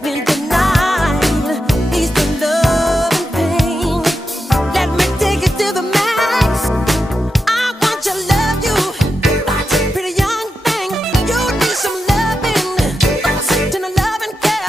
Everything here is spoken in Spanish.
Mil